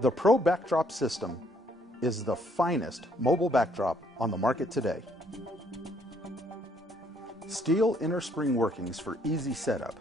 The Pro Backdrop system is the finest mobile backdrop on the market today. Steel inner spring workings for easy setup.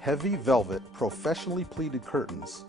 Heavy velvet professionally pleated curtains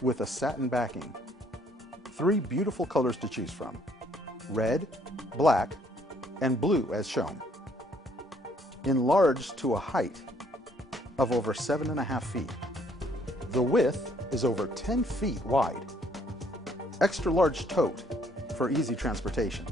with a satin backing. Three beautiful colors to choose from. Red, black, and blue as shown. Enlarged to a height of over seven and a half feet. The width is over 10 feet wide. Extra large tote for easy transportation.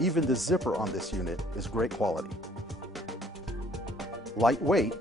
Even the zipper on this unit is great quality. Lightweight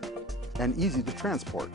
and easy to transport.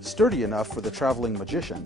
Sturdy enough for the traveling magician.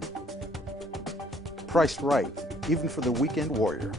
Priced right, even for the weekend warrior.